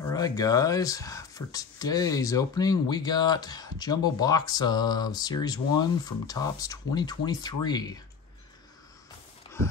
All right, guys, for today's opening, we got jumbo box of Series 1 from Topps 2023.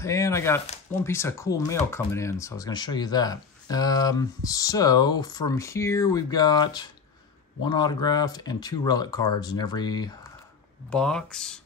And I got one piece of cool mail coming in, so I was going to show you that. Um, so from here, we've got one autographed and two relic cards in every box.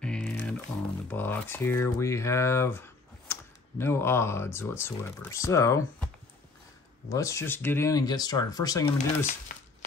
And on the box here, we have no odds whatsoever. So let's just get in and get started. First thing I'm gonna do is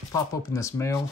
pop open this mail.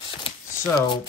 So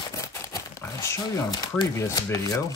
I'll show you on a previous video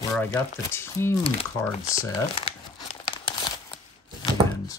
where I got the team card set. And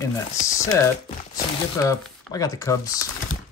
in that set, so you get the, I got the Cubs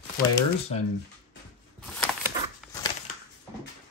players and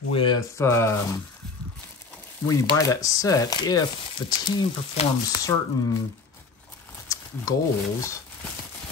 with, um, when you buy that set, if the team performs certain goals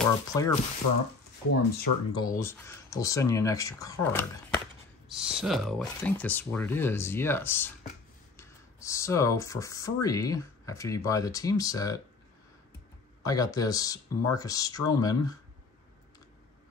or a player performs certain goals, they'll send you an extra card. So I think that's what it is, yes. So for free, after you buy the team set, I got this Marcus Stroman,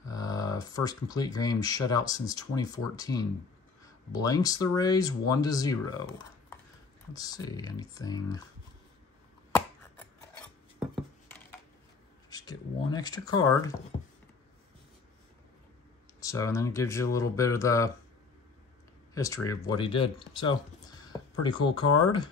uh, first complete game shutout since 2014. Blanks the Rays 1 to 0. Let's see, anything. Just get one extra card. So, and then it gives you a little bit of the history of what he did. So, pretty cool card.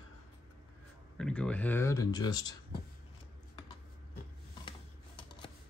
We're gonna go ahead and just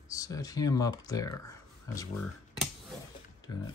set him up there as we're doing it.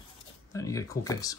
Then you get a cool case.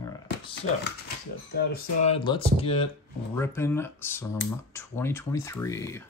All right, so set that aside. Let's get ripping some 2023.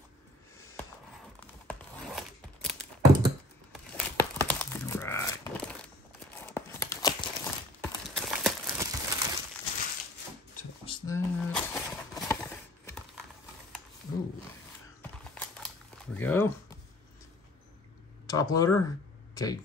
All right. Toss that. Ooh. There we go. Top loader. Okay,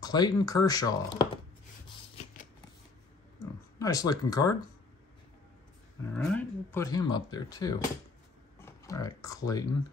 Clayton Kershaw. Nice looking card. All right, we'll put him up there too. All right, Clayton.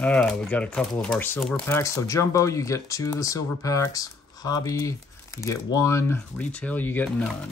All right, we got a couple of our silver packs. So jumbo, you get two of the silver packs. Hobby, you get one. Retail, you get none.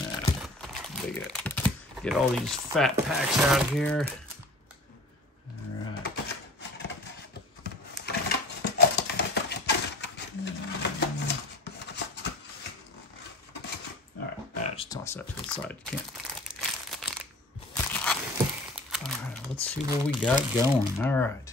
Right, get, get all these fat packs out of toss that to the side. You can't. All right, let's see what we got going. All right.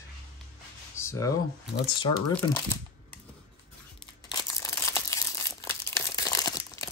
So let's start ripping.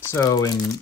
So in,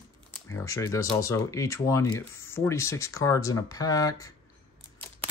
here I'll show you this also. Each one, you get 46 cards in a pack.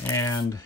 And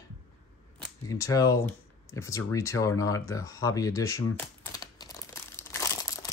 you can tell if it's a retail or not, the hobby edition.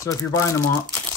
So if you're buying them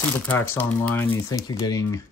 single packs online, you think you're getting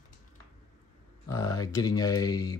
uh, getting a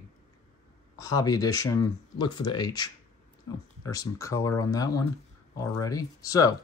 hobby edition, look for the H. Oh, there's some color on that one already. So,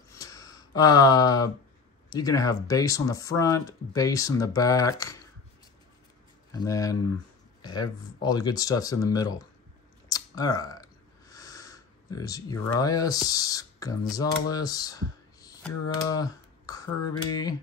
uh, you're going to have base on the front, base in the back, and then have all the good stuff's in the middle. All right. There's Urias, Gonzalez, Hura, Kirby,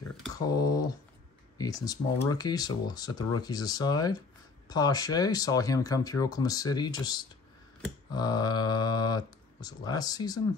Gerrit Cole, Ethan Small rookie, so we'll set the rookies aside. Pache, saw him come through Oklahoma City just, uh, was it last season?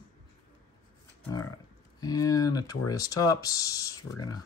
All right, and Notorious Tops, we're gonna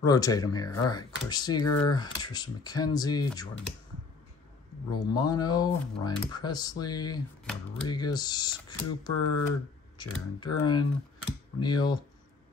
rotate them here. All right, Corey Seager, Triston McKenzie, Jordan Romano, Ryan Pressly, Rodriguez, Cooper, Jarren Duran, O'Neill,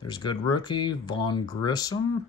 there's good rookie, Vaughn Grissom.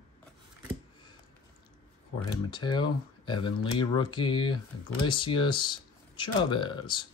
Jorge Mateo, Evan Lee rookie, Iglesias, Chavez,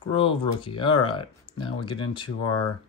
Grove rookie. All right, now we get into our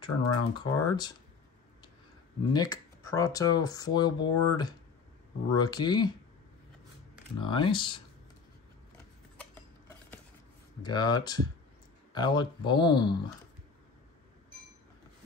turnaround cards. Nick Pratto foil board rookie. Nice. Got Alec Bohm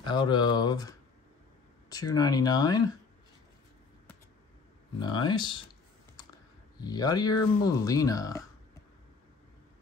out of 299 Nice. Yadier Molina.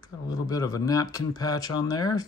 Got a little bit of a napkin patch on there.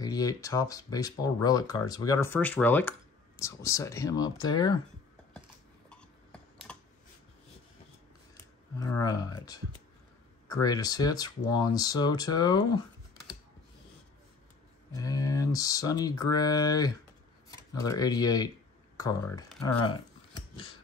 88 Topps Baseball Relic cards. We got our first relic, so we'll set him up there. All right. Greatest hits, Juan Soto. And Sonny Gray, another 88 card. All right,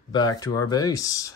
back to our base.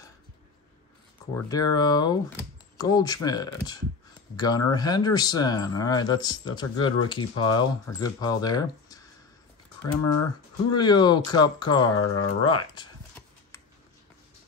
Cordero, Goldschmidt, Gunnar Henderson. All right, that's that's our good rookie pile, our good pile there. Kremer, Julio Cup card. All right.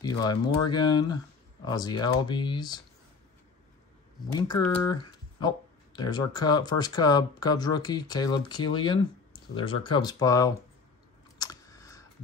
Eli Morgan, Ozzie Albies, Winker. Oh, there's our Cub, first Cub, Cubs rookie, Caleb Kilian. So there's our Cubs pile.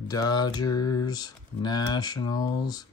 Dodgers, Nationals,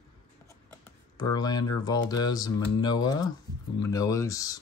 Verlander, Valdez, and Manoah. Manoah's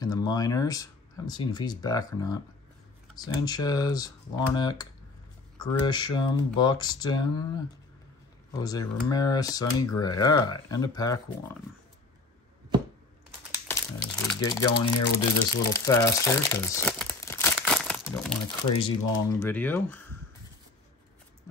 in the minors. Haven't seen if he's back or not. Sanchez, Larnach, Grisham, Buxton, Jose Ramirez, Sonny Gray. All right, end of pack one. As we get going here, we'll do this a little faster because we don't want a crazy long video.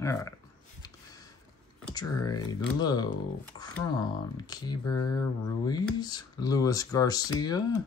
All right. Dre, Low, Cron, Keibert, Ruiz, Luis Garcia.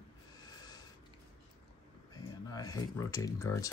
Man, I hate rotating cards.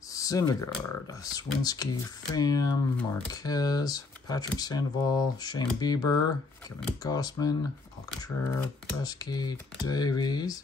Syndergaard, Swinsky, Pham, Marquez, Patrick Sandoval, Shane Bieber, Kevin Gausman, Alcantara, Bresky, Davies,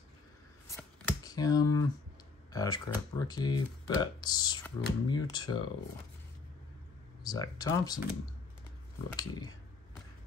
Kim, Ashcraft rookie, Betts, Realmuto, Zach Thompson, rookie.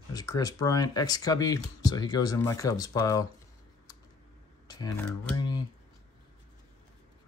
There's Kris Bryant, ex-Cubby, so he goes in my Cubs pile. Tanner Rainey.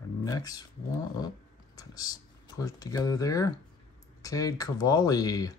Our next one, oh, kind of put together there. Cade Cavalli,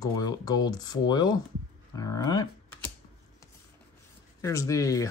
gold, foil. All right. Here's the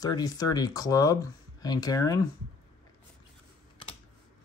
30-30 club, Hank Aaron.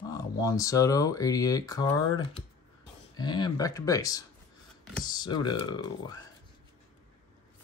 Ah, Juan Soto, 88 card. And back to base. Soto.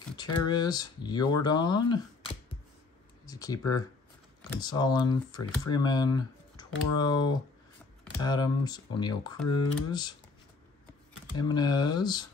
Gutierrez, Jordan. He's a keeper. Gonsolin, Freddie Freeman, Toro, Adams, Oneil Cruz, Jimenez.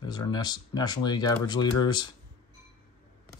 There's our National League average leaders.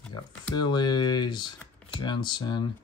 You got Phillies, Jansen,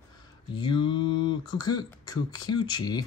Yu Kikuchi,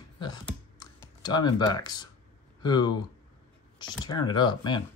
Diamondbacks, who just tearing it up, man.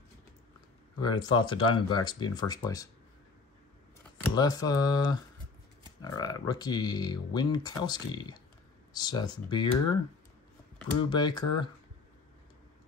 Who would have thought the Diamondbacks would be in first place? Lefa, all right, rookie Winkowski, Seth Beer, Brubaker,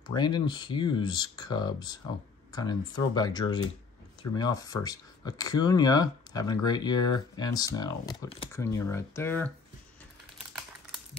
Brandon Hughes, Cubs. Oh, kind of in throwback jersey. Threw me off first. Acuna, having a great year, and Snell. We'll put Acuna right there.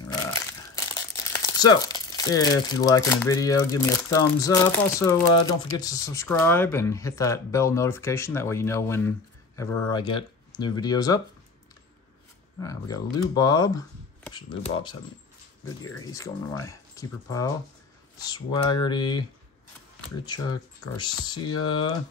All right. So, if you're liking the video, give me a thumbs up. Also, uh, don't forget to subscribe and hit that bell notification. That way you know whenever I get new videos up. All right, we got Lou Bob. Actually, Lou Bob's having a good year. He's going to my keeper pile. Swaggerty, Richa Garcia,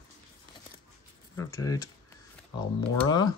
rotate, Almora.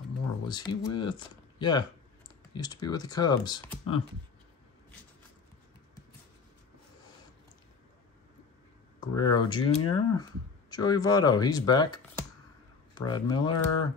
Almora, was he with? Yeah, he used to be with the Cubs. Huh. Guerrero Jr., Joey Votto, he's back. Brad Miller,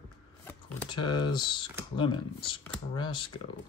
Cortes, Clemens, Carrasco.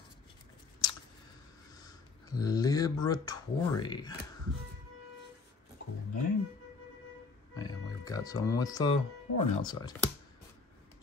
Liberatore. Cool name. And we've got someone with the horn outside.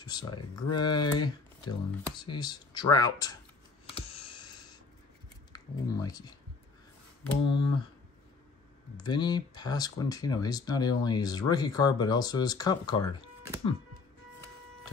Josiah Gray, Dylan Cease, Drought. Oh, Mikey. Boom. Vinny Pasquantino. He's not only his rookie card, but also his cup card. Hmm.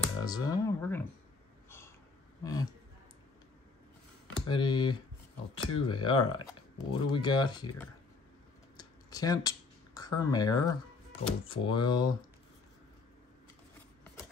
Daza, we're gonna. Eh. Betty Altuve. All right. What do we got here? Kent Kiermaier, gold foil.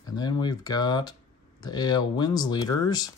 And then we've got the AL wins leaders.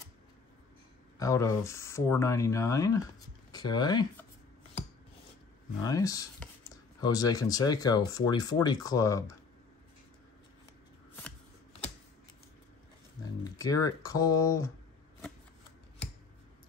out of 499. Okay. Nice. Jose Canseco, 40-40 Club. And Gerrit Cole,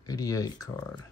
88 card.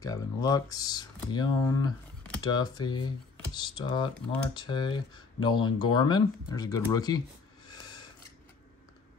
Gavin Lux, Leon, Duffy, Stott, Marte, Nolan Gorman. There's a good rookie.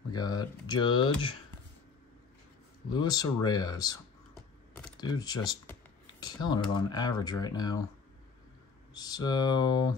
We got Judge, Luis Arraez. Dude's just killing it on average right now. So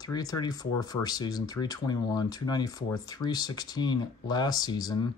334 first season, 321, 294, 316 last season.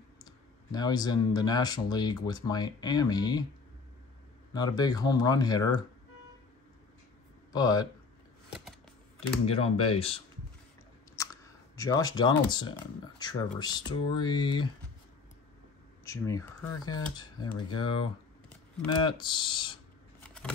Now he's in the National League with Miami. Not a big home run hitter, but can get on base. Josh Donaldson, Trevor Story, Jimmy Herget, there we go. Mets,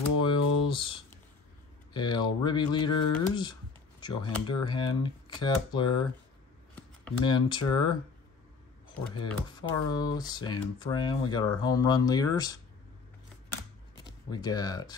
Royals, AL Ribby Leaders, Jhoan Duran, Kepler, Minter, Jorge Alfaro, San Fran. We got our home run leaders. We got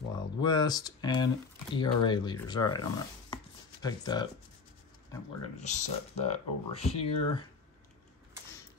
Wild West and ERA leaders. All right, I'm gonna pick that and we're gonna just set that over here.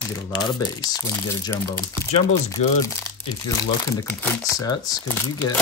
You get a lot of base when you get a jumbo. Jumbo's good if you're looking to complete sets because you get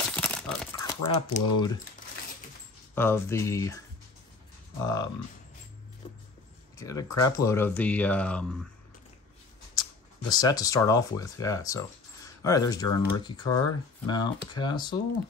a crap load of the um, get a crap load of the um, the set to start off with. Yeah, so all right, there's Duran rookie card, Mountcastle,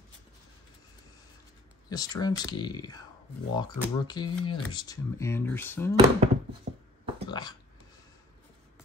Yastrzemski, Walker rookie. There's Tim Anderson. Ah.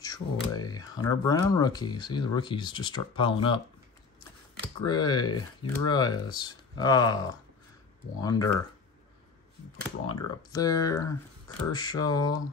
Choi, Hunter Brown rookie. See, the rookies just start piling up. Gray, Urias. Ah, Wander. Wander up there. Kershaw,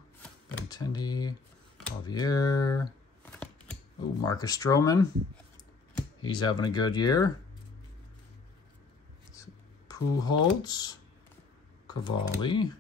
Benintendi, Javier. Oh, Marcus Stroman. He's having a good year. Pujols, Cavalli,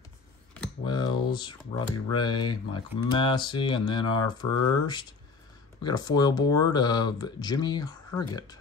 Wells, Robbie Ray, Michael Massey, and then our first, we got a foil board of Jimmy Herget.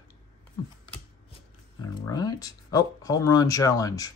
Hmm. All right. Oh, home run challenge.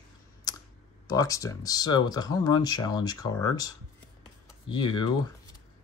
Buxton. So with the home run challenge cards, you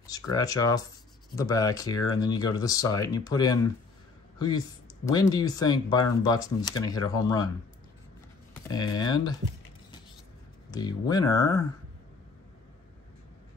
scratch off the back here, and then you go to the site and you put in who you when do you think Byron Buxton's going to hit a home run? And the winner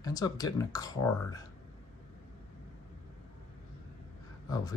ends up getting a card. Oh,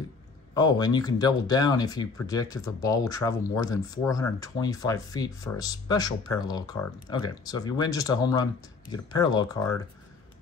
oh, and you can double down if you predict if the ball will travel more than 425 feet for a special parallel card. Okay, so if you win just a home run, you get a parallel card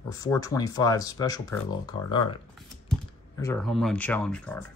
or 425 special parallel card. All right, here's our home run challenge card.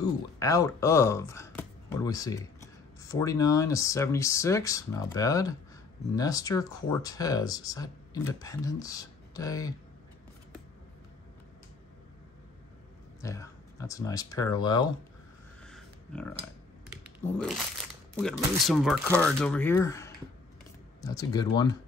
Ooh, out of, what do we see? 49 to 76, not bad. Nestor Cortes, is that Independence Day. Yeah, that's a nice parallel. All right, we'll move. We gotta move some of our cards over here. That's a good one.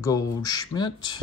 Goldschmidt.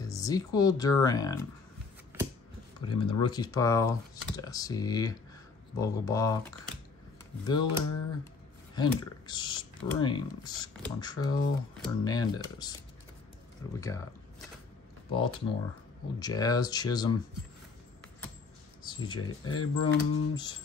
Ezekiel Duran. Put him in the rookies pile. Stassi, Vogelbach, Viller, Hendricks, Springs, Quantrill, Hernandez. What do we got? Baltimore, Old Jazz, Chisholm, CJ Abrams,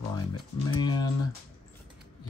Ryan McMahon,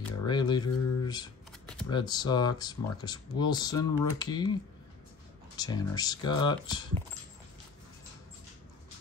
ERA leaders, Red Sox, Marcus Wilson, rookie, Tanner Scott,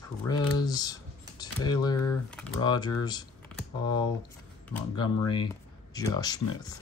Perez, Taylor, Rogers, Paul, Montgomery, Josh Smith.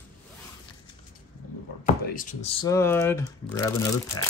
Move our base to the side, grab another pack.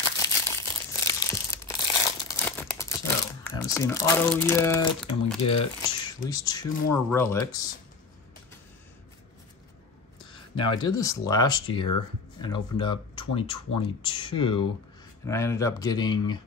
So, haven't seen an auto yet, and we get at least two more relics. Now, I did this last year and opened up 2022, and I ended up getting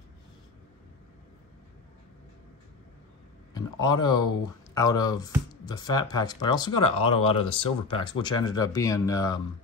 an auto out of the fat packs, but I also got an auto out of the silver packs, which ended up being um,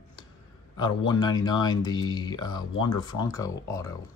out of 199 the uh, Wander Franco auto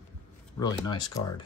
really nice card.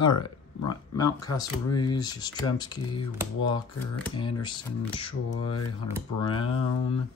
All right. Right, Mount Mountcastle Ruiz, Yastrzemski, Walker, Anderson, Choi, Hunter Brown,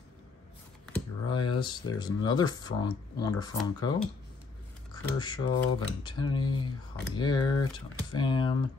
Urias. There's another Frank, Wander Franco, Kershaw, Benintendi, Javier, Tom Pham,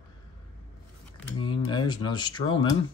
Green. There's another Stroman.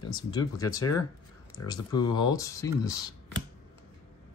Getting some duplicates here. There's the Pujols. Seen this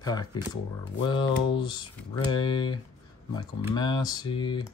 pack before. Wells, Ray, Michael Massey,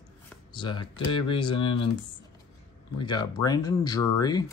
Zach Davies, and then we got Brandon Drury,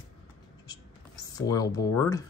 just foil board.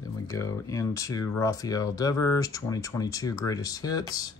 Then we go into Rafael Devers, 2022 greatest hits.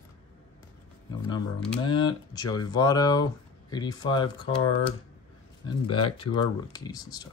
No number on that. Joey Votto, 85 card. And back to our rookies and stuff.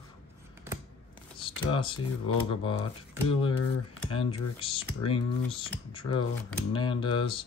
Stassi, Vogelbach, Wheeler, Hendricks, Springs, Quantrill, Hernandez.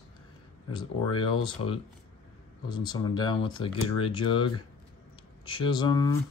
There's the Orioles, hosing someone down with the Gatorade jug. Chisholm,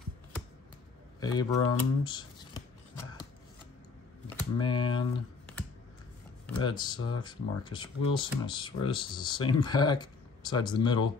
Abrams, Man, Red Sox, Marcus Wilson. I swear this is the same pack, besides the middle.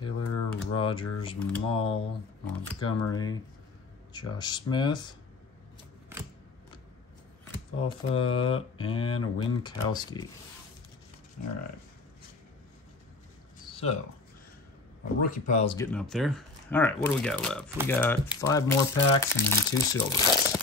Taylor, Rogers, Mall, Montgomery, Josh Smith, Falefa, and Winkowski. All right. So, our rookie pile's getting up there. All right, what do we got left? We got five more packs and then two silvers.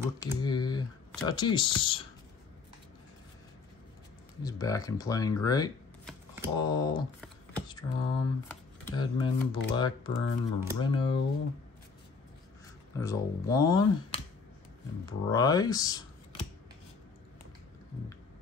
rookie Tatis. He's back and playing great. Hall, Strom, Edmund, Blackburn, Moreno. There's a Juan and Bryce.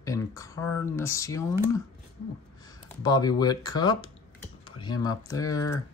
Encarnacion. Bobby Witt Cup. Put him up there.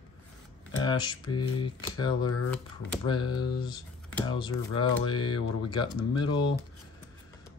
Ashby, Keller, Perez, Hauser, Rally. What do we got in the middle?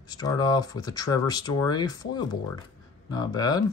Start off with a Trevor Story foil board. Not bad.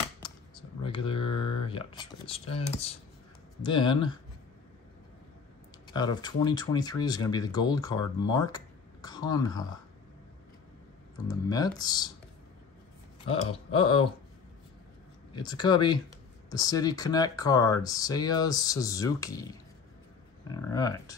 Is that regular? Yeah, just regular stats. Then, out of 2023 is going to be the gold card, Mark Canha from the Mets. Uh-oh, uh-oh. It's a Cubby. The City Connect card, Seiya Suzuki. All right.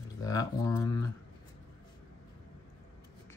There's that one.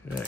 Okay.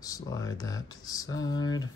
Slide that to the side.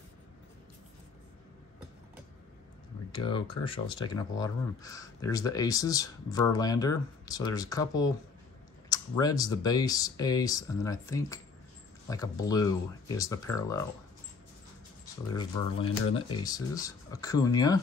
There we go. Kershaw's taking up a lot of room. There's the aces, Verlander. So there's a couple reds, the base ace, and then I think like a blue is the parallel. So there's Verlander and the aces. Acuna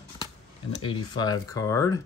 and the 85 card.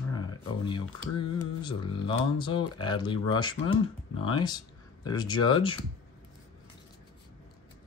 All right, Oneil Cruz, Alonso, Adley Rutschman. nice. There's Judge.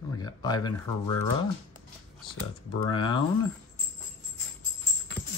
We got Ivan Herrera, Seth Brown,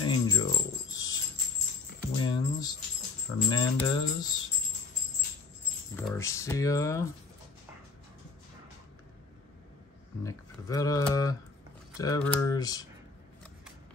Angels, Wins, Hernandez, Garcia, Nick Pivetta, Devers,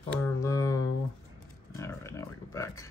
Barlow. All right, now we go back.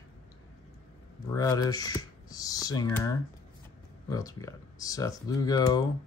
Bradish, Singer. Who else we got? Seth Lugo,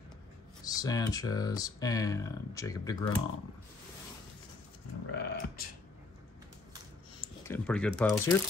Sanchez, and Jacob DeGrom. All right. Getting pretty good piles here.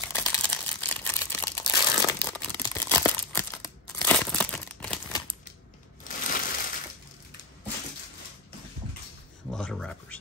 A lot of wrappers.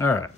All right.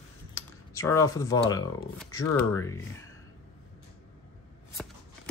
Start off with Votto, Jury,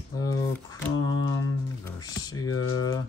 Cron, Garcia,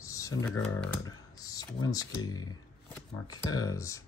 Syndergaard, Swinsky, Marquez,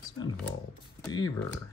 Sandoval, Bieber,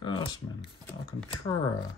Gausman, Alcantara,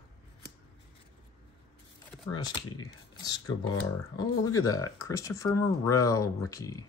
Bresky, Escobar. Oh, look at that. Christopher Morel, rookie.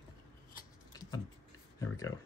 There we go.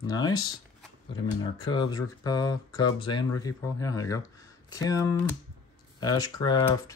Nice. Put him in our Cubs rookie pile. Cubs and rookie pile. Yeah, there you go. Kim, Ashcraft.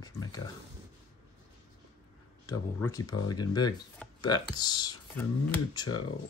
Let's make a double rookie pile again big. Betts, Realmuto,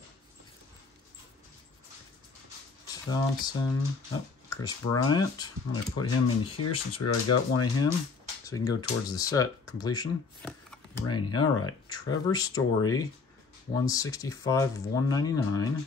Thompson. Oh, Kris Bryant. I'm going to put him in here since we already got one of him. So he can go towards the set completion. Rainey. All right. Trevor Story. 165 of 199.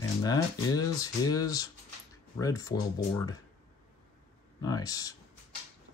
And that is his red foil board. Nice.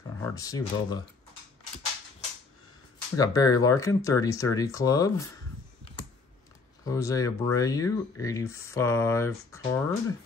Kind of hard to see with all the... We got Barry Larkin, 30-30 Club. Jose Abreu, 85 card.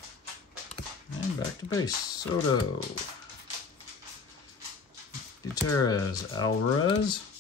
And back to base, Soto. Gutierrez, Alvarez.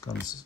Gonz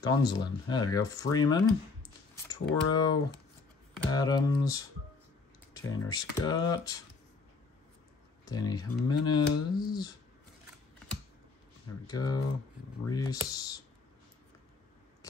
Gonzalez. There we go. Freeman, Toro, Adams, Tanner Scott, Danny Jimenez. There we go. Reese.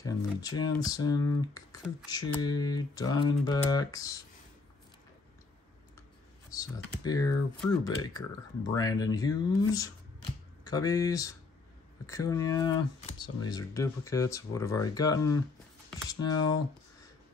Kenley Jansen, Kikuchi, Diamondbacks, Seth Beer, Brubaker, Brandon Hughes, Cubbies, Acuna. Some of these are duplicates what I've already gotten. Snell,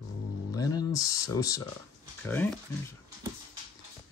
Lenyn Sosa. Okay.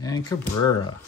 And Cabrera.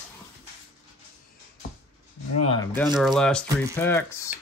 All right, down to our last three packs.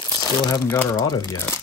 Still haven't got our auto yet.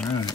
All right.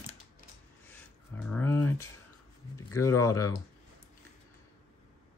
All right. Need a good auto.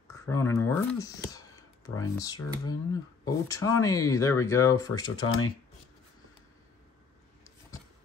Cronenworth. Brian Serven. Ohtani. There we go. First Ohtani.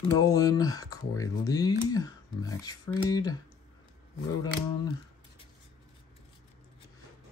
Nolan. Coy Lee. Max Fried. Rodon.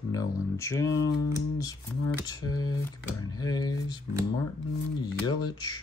Nolan Jones. Marte. Brian Hayes. Martin. Yelich.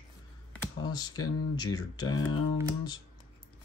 Hoskin, Jeter Downs,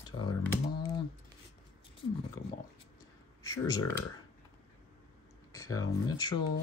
Tyler Mahle, go Mahle, Scherzer, Cal Mitchell,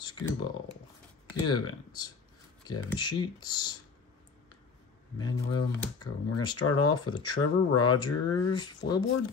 Skubal, Givens, Gavin Sheets, Manuel Margot. And we're going to start off with a Trevor Rogers foil board.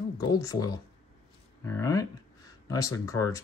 Oh, gold foil. All right. Nice looking cards.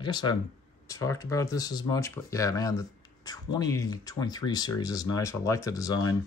I guess I haven't talked about this as much, but yeah, man, the 2023 series is nice. I like the design.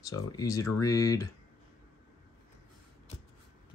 So easy to read.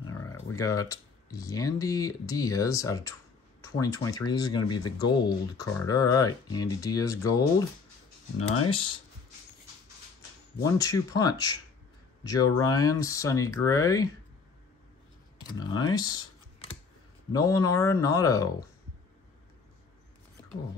All right, we got Yandy Diaz out of 2023. This is going to be the gold card. All right, Andy Diaz gold. Nice. One-two punch. Joe Ryan, Sonny Gray. Nice. Nolan Arenado. Cool.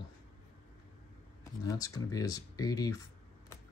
And that's going to be his 80,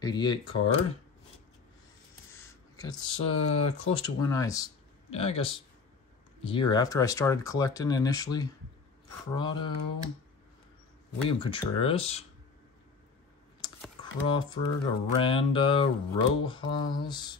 88 card. That's uh, close to when I, I guess, year after I started collecting initially. Prado, William Contreras, Crawford, Aranda, Rojas,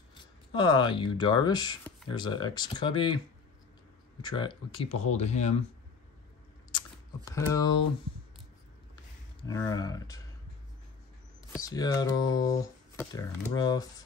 ah, Yu Darvish. There's an ex-cubby. We try, we keep a hold of him. Appel. All right. Seattle, Darin Ruf,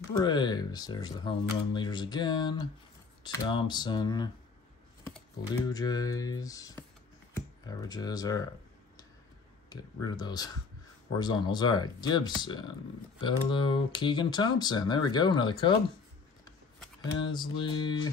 Braves, there's the home run leaders again, Thompson, Blue Jays, averages, all right, get rid of those horizontals, all right, Gibson, Bello, Keegan Thompson, there we go, another Cub, Hensley,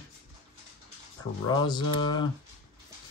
Peraza,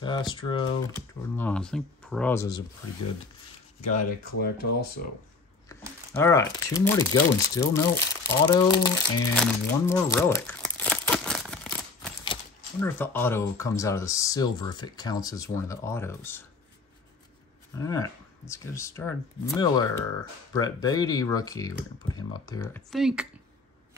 Castro, Jordan Law, I think Peraza's a pretty good guy to collect also. All right, two more to go and still no auto and one more relic. Wonder if the auto comes out of the silver if it counts as one of the autos. All right, let's get started. Miller, Brett Baty, rookie. We're gonna put him up there. I think,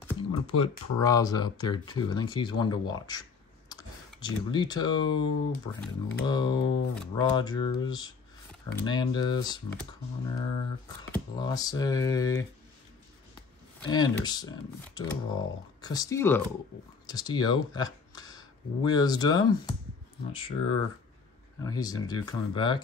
I think I'm gonna put Peraza up there too. I think he's one to watch. Giolito, Brandon Lowe, Rogers, Hernandez, McConnor, Clase, Anderson, Doval, Castillo, Castillo, ah, Wisdom. Not sure how he's going to do coming back.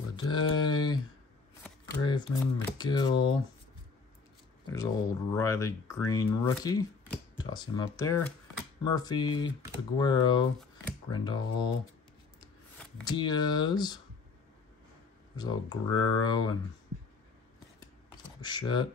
Lede, Graveman, McGill. There's old Riley Greene rookie. Toss him up there. Murphy, Aguero, Grandal, Diaz, there's little Guerrero and Bichette.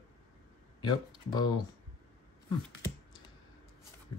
Yep, Bo. Hmm.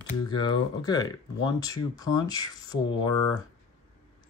Hugo. Okay, one-two punch for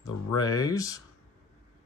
the Rays.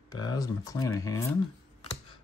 Baz McClanahan.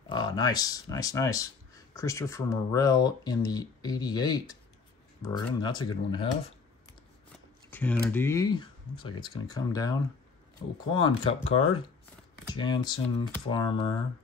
Ah, nice, nice, nice. Christopher Morel in the 88 version. That's a good one to have. Kennedy. Looks like it's going to come down. Oh, Kwan Cup card. Jansen, Farmer,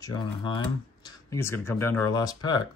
Jonah Heim. I think it's going to come down to our last pack.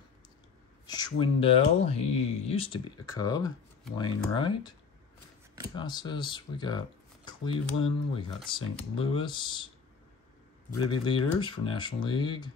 Schwindel. He used to be a Cub. Wainwright. Casas. We got Cleveland. We got St. Louis. Ribby leaders for National League.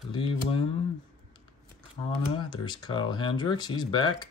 Cleveland. Canha. There's Kyle Hendricks. He's back.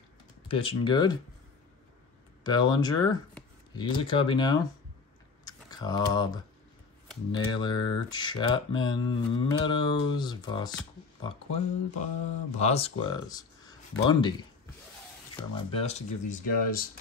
Pitching good. Bellinger. He's a Cubby now. Cobb. Naylor. Chapman. Meadows. Vasquez. Vasquez. Bundy. Try my best to give these guys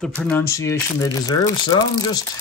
the pronunciation they deserve. Some just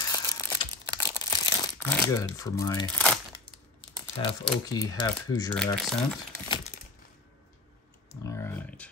not good for my half Okie, half Hoosier accent. All right.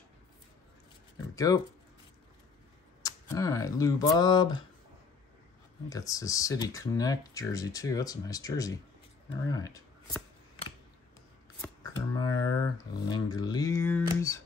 Here we go. All right, Lou Bob. I think that's the City Connect jersey too. That's a nice jersey. All right. Kiermaier, Langeliers,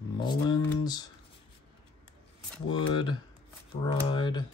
Mullins, Wood, Bride.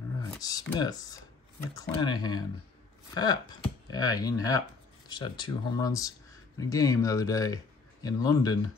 All right, Smith, McClanahan, Happ. Yeah, Ian Happ. Just had two home runs in a game the other day in London.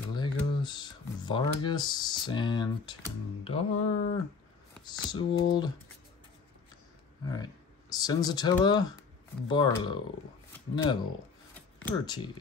Gallegos, Vargas, Santander, Sewell. All right, Senzatela, Barlow, Neville, Berti,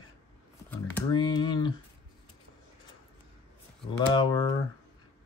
Hunter Greene, Lauer,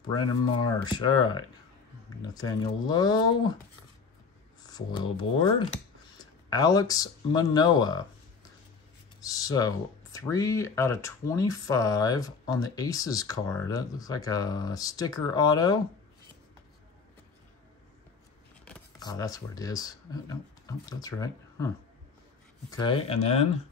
Brandon Marsh. All right. Nathaniel Lowe, foil board. Alex Manoah. So three out of 25 on the Aces card. That looks like a sticker auto. Oh, that's what it is. Oh, no, oh, that's right. Huh. Okay, and then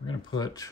we're going to put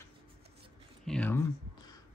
him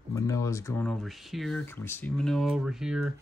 Manoah's going over here. Can we see Manoah over here?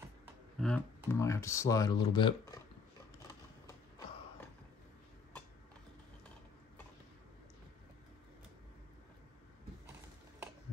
Uh, we might have to slide a little bit.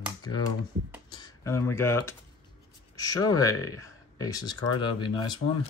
There we go. And then we got Shohei Aces card. That'll be a nice one.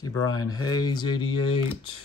Ke'Bryan Hayes, 88.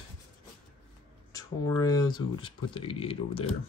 Torres. We'll just put the 88 over there.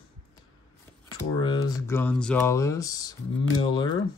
Torres, Gonzalez, Miller,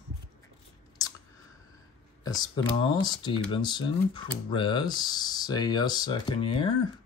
Espinal, Stevenson, Perez, Seiya second year,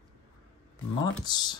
Mutz.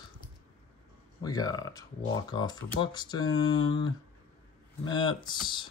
We got walk-off for Buxton, Mets,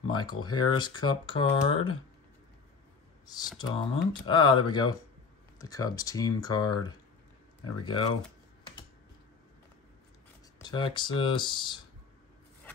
Michael Harris Cup card, Stallment. Ah, there we go. The Cubs team card. There we go. Texas.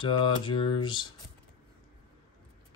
Dodgers,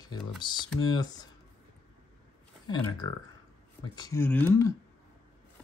Caleb Smith, Haniger, McKinnon,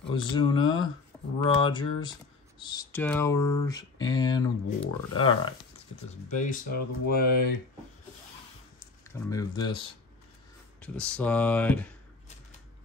Ozuna, Rogers, Stowers, and Ward. All right, let's get this base out of the way. Gonna move this to the side.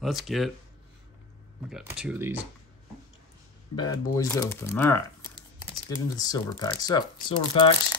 Let's get, we got two of these bad boys open. All right, let's get into the silver packs. So, silver packs,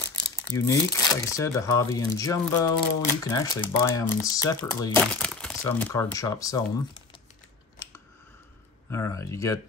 unique. Like I said, the Hobby and Jumbo. You can actually buy them separately. Some card shops sell them. All right, you get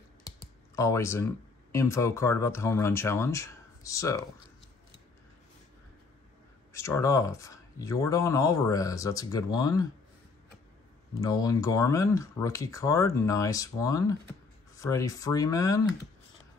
always an info card about the Home Run Challenge. So, start off. Yordan Alvarez, that's a good one. Nolan Gorman, rookie card, nice one. Freddie Freeman.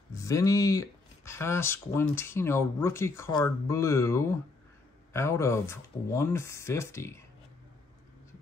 Vinny Pasquantino rookie card blue out of 150.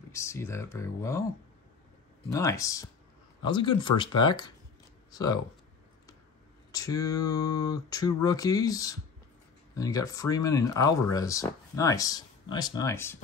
We see that very well. Nice. That was a good first pack. So, two, two rookies. Then you got Freeman and Alvarez. Nice, nice, nice.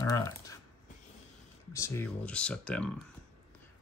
All right. Let me see, we'll just set them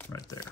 right there.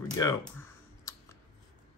Here we go.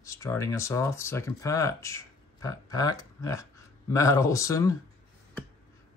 Starting us off, second patch. Pat pack. Yeah. Matt Olson.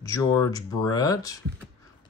George Brett.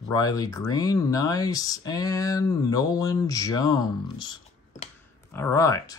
Riley Greene, nice. And Nolan Jones. All right.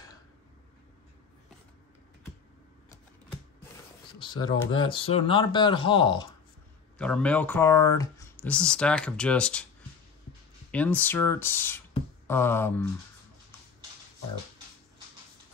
So said all that. So not a bad haul. Got our mail card. This is a stack of just inserts, um,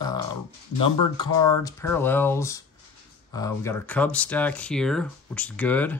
uh, numbered cards, parallels. Uh, we got our Cub stack here, which is good.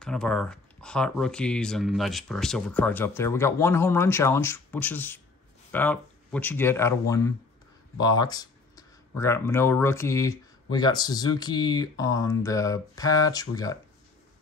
Kind of our hot rookies, and I just put our silver cards up there. We got one home run challenge, which is about what you get out of one box. We got Manoah rookie. We got Suzuki on the patch. We got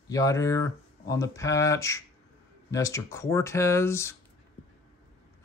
Yadier on the patch. Nestor Cortes.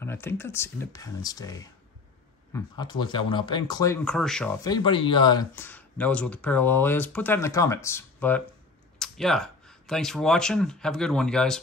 And I think that's Independence Day. Hmm, I'll have to look that one up. And Clayton Kershaw. If anybody uh, knows what the parallel is, put that in the comments. But yeah, thanks for watching. Have a good one, guys.